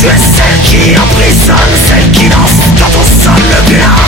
Tu es celle qui emprisonne, celle qui danse quand on sonne le bien.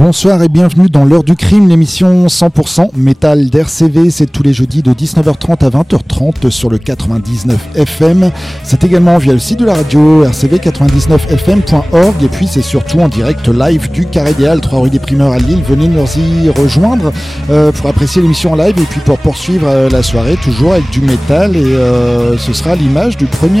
Bonsoir et bienvenue dans l'heure du crime, l'émission 100% métal d'RCV. C'est tous les jeudis de 19h30 à 20h30 sur le 99 FM. C'est également via le site de la radio rcv99fm.org et puis c'est surtout en direct live du Carré des Halles, 3 rue des Primeurs à Lille. Venez nous y rejoindre euh, pour apprécier l'émission en live et puis pour poursuivre euh, la soirée toujours avec du métal et euh, ce sera l'image du premier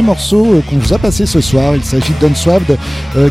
morceau qu'on vous a passé ce soir. Il s'agit d'Unswabbed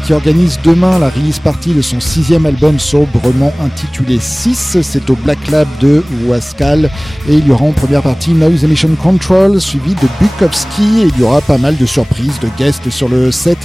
qui organise demain la release party de son sixième album sobrement intitulé 6. C'est au Black Lab de Wascal. Et il y aura en première partie Noise Emission Control suivi de Bukowski. Et il y aura pas mal de surprises, de guests sur le set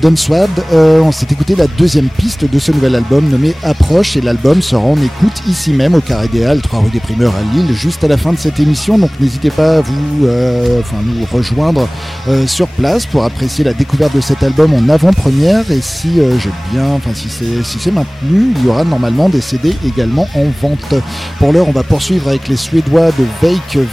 d'Unswad. Euh, on s'est écouté la deuxième piste de ce nouvel album nommé Approche et l'album sera en écoute ici même au Carré des Halles, 3 rue des Primeurs à Lille, juste à la fin de cette émission. Donc n'hésitez pas à vous, euh, enfin, nous rejoindre euh, sur place pour apprécier la découverte de cet album en avant-première. Et si j'ai bien, enfin si c'est si c'est maintenu, il y aura normalement des CD également en vente. Pour l'heure, on va poursuivre avec les Suédois de Veik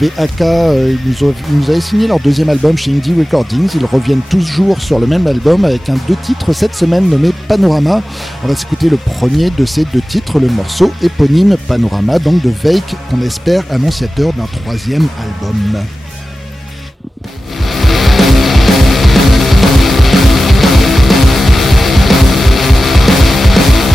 VAK. Nous, ils nous avaient signé leur deuxième album chez Indie Recordings. Ils reviennent toujours sur le même album avec un deux titres cette semaine nommé Panorama. On va s'écouter le premier de ces deux titres, le morceau éponyme Panorama, donc de Veik, qu'on espère annonciateur d'un troisième album.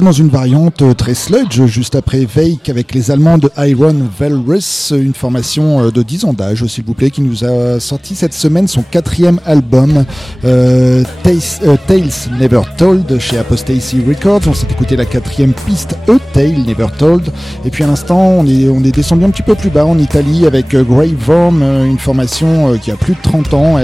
Dans une variante très sludge juste après Vake avec les Allemands de Iron Valrus, une formation de 10 ans d'âge s'il vous plaît, qui nous a sorti cette semaine son quatrième album Tales, Never Told chez Apostasy Records. On s'est écouté la quatrième piste A Tale Never Told. Et puis à l'instant, on est, descendu un petit peu plus bas en Italie avec Grave Worm, une formation qui a plus de 30 ans,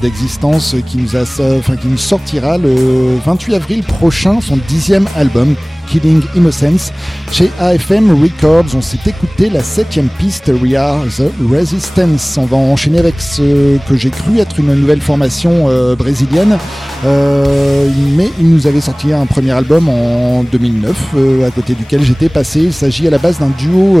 d'existence, qui enfin, qui nous sortira le 28 avril prochain son dixième album Killing Innocence. Chez AFM Records, on s'est écouté la septième piste We Are The Resistance. On va enchaîner avec ce que j'ai cru être une nouvelle formation euh, brésilienne, euh, mais il nous avait sorti un premier album en 2009, euh, à côté duquel j'étais passé. Il s'agit à la base d'un duo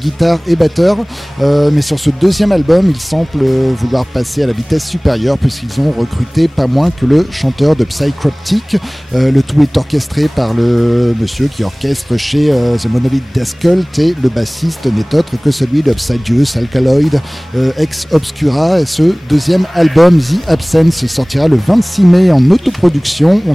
guitare et batteur, mais sur ce deuxième album, il semble vouloir passer à la vitesse supérieure puisqu'ils ont recruté pas moins que le chanteur de Psychroptic. le tout est orchestré par le monsieur qui orchestre chez euh, The Monolith Death Cult et le bassiste n'est autre que celui d'Obsidious Alkaloid euh, ex Obscura. Ce deuxième album, The Absence, sortira le 26 mai en autoproduction. On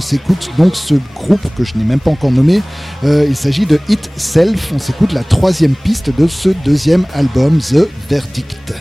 s'écoute donc ce groupe que je n'ai même pas encore nommé. Euh, il s'agit de It Self. On s'écoute la troisième piste de ce deuxième album, The Verdict.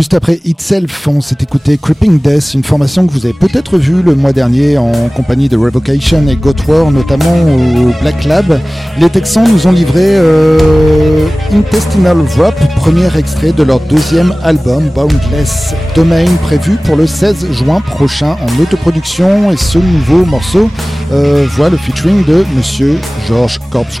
Juste après Itself, on s'est écouté Creeping Death, une formation que vous avez peut-être vue le mois dernier en compagnie de Revocation et War, notamment au Black Lab. Les Texans nous ont livré euh, Intestinal Wrap, premier extrait de leur deuxième album Boundless Domain, prévu pour le 16 juin prochain en autoproduction. Et ce nouveau morceau euh, voit le featuring de Monsieur George Corpse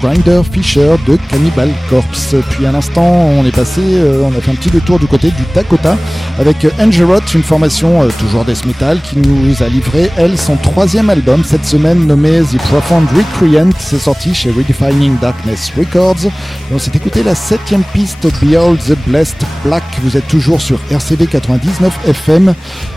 Grinder Fisher de Cannibal Corpse. Puis à l'instant, on est passé, euh, on a fait un petit détour du côté du Dakota avec Angeroth, une formation euh, toujours death metal qui nous a livré, elle, son troisième album cette semaine nommé The Profound Recreant. C'est sorti chez Redefining Darkness Records. On s'est écouté la septième piste Behold the Blessed Black. Vous êtes toujours sur RCV 99 FM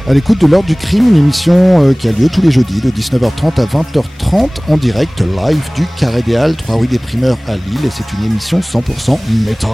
à l'écoute de l'ordre du crime, une émission euh, qui a lieu tous les jeudis de 19h30 à 20h30 en direct live du Carré des Halles, 3 rue des Primeurs à Lille. Et c'est une émission 100% metal.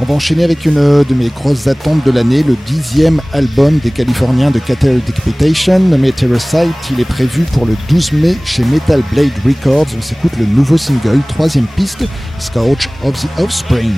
On va enchaîner avec une euh, de mes grosses attentes de le dixième album des Californiens de Cattle Decapitation, nommé Terracite. Il est prévu pour le 12 mai chez Metal Blade Records. On s'écoute le nouveau single, troisième piste, Scourge of the Offspring.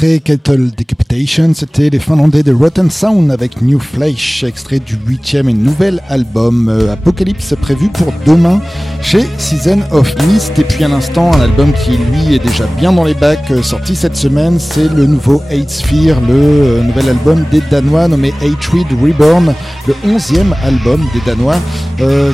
Après Kettle Decapitation, c'était les Finlandais de Rotten Sound avec New Flesh, extrait du huitième et nouvel album euh, Apocalypse prévu pour demain chez Season of Mist. Et puis à l'instant, un album qui lui est déjà bien dans les bacs, euh, sorti cette semaine, c'est le nouveau Hate Sphere, le euh, nouvel album des Danois nommé Hatred Reborn, le onzième album des Danois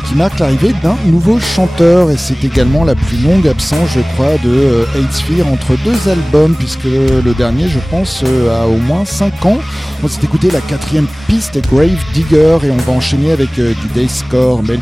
qui marque l'arrivée d'un nouveau chanteur. Et c'est également la plus longue absence, je crois, de Hate Sphere entre deux albums, puisque le dernier, je pense, euh, à au moins 5 ans. On s'est écouté la quatrième piste, Grave Digger, et on va enchaîner avec euh, du Day Score, Made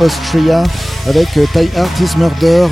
Austria, avec euh, Tie Art is Murder.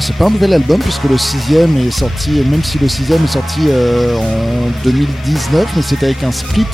c'est pas un nouvel album, puisque le sixième est sorti, même si le sixième est sorti en 2019, mais c'était avec un split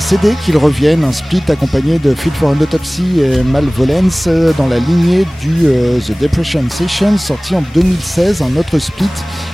CD qu'ils reviennent, un split accompagné de Fit for an Autopsy et Malvolence dans la lignée du The Depression Session, sorti en 2016, un autre split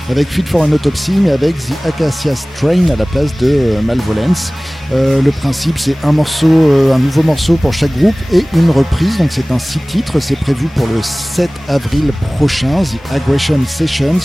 avec Fit for an Autopsy, mais avec The Acacia Strain à la place de euh, Malvolence. Euh, le principe, c'est un morceau, euh, un nouveau morceau pour chaque groupe et une reprise. Donc c'est un six titres. C'est prévu pour le 7 avril prochain. The Aggression Sessions,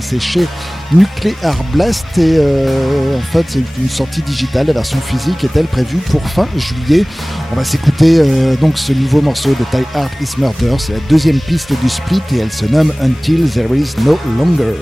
c'est chez Nuclear Blast et en fait c'est une sortie digitale. La version physique est-elle prévue pour fin juillet? On va s'écouter donc ce nouveau morceau de Tie Art Is Murder. C'est la deuxième piste du split et elle se nomme Until There Is No Longer.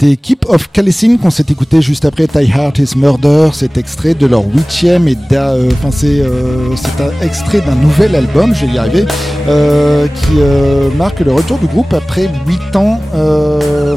C'était Keep of Kalissin qu'on s'est écouté juste après Ty Heart is Murder. C'est extrait de leur huitième et euh, enfin c'est euh, c'est un extrait d'un nouvel album, je vais y arriver, euh, qui marque le retour du groupe après huit ans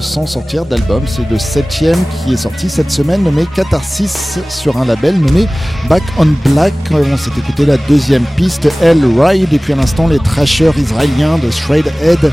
sans sortir d'album. C'est le septième qui est sorti cette semaine, nommé Catharsis sur un label nommé Back on Black. On s'est écouté la deuxième piste, Hell Ride, et puis à l'instant les trashers israéliens de Shred Head,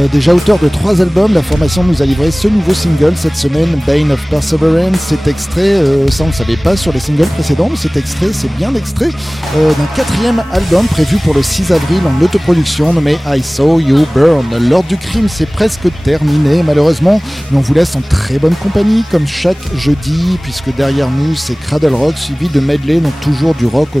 déjà auteur de trois albums. La formation nous a livré ce nouveau single cette semaine, Bane of Perseverance. Cet extrait, euh, ça on ne savait pas sur les singles précédents, mais cet extrait, c'est bien l'extrait euh, d'un quatrième album prévu pour le 6 avril en autoproduction nommé I Saw You Burn. L'ordre du crime, c'est presque terminé malheureusement, mais on vous laisse en très bonne compagnie comme chaque jeudi, puisque derrière nous c'est Cradle Rock suivi de medley, donc toujours du rock au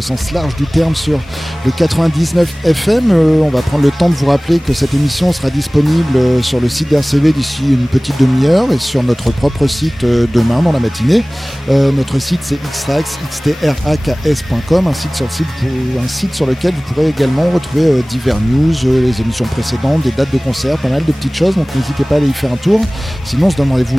sens large du terme sur le 99 FM. Euh, on va prendre le temps de vous rappeler que cette émission sera disponible sur le site d'RCV d'ici une petite demi-heure et sur notre propre site euh, demain dans la matinée. Euh, notre site c'est xtrax, xtraks.com, un site sur lequel vous pourrez également retrouver euh, divers news, les émissions précédentes, des dates de concert, pas mal de petites choses. Donc n'hésitez pas à aller y faire un tour. Sinon, on se donne rendez-vous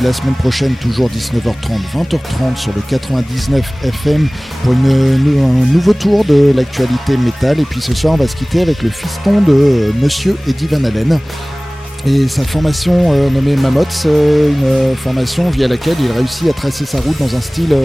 la semaine prochaine, toujours 19h30, 20h30 sur le 99 FM pour un nouveau tour de l'actualité métal. Et puis ce soir, on va se quitter avec le fiston de Monsieur Eddie Van Halen et sa formation euh, nommée Mammoth, euh, une euh, formation via laquelle il réussit à tracer sa route dans un style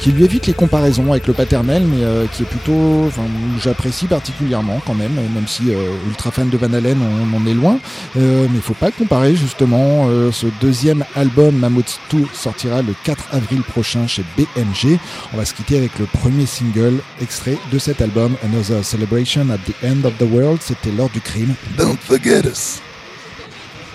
qui lui évite les comparaisons avec le paternel, mais qui est plutôt, enfin, j'apprécie particulièrement quand même, même si ultra fan de Van Halen, on, en est loin. mais faut pas comparer justement. ce deuxième album Mammoth 2 sortira le 4 avril prochain chez BMG. On va se quitter avec le premier single extrait de cet album, Another Celebration at the End of the World. C'était l'heure du crime. Don't forget us.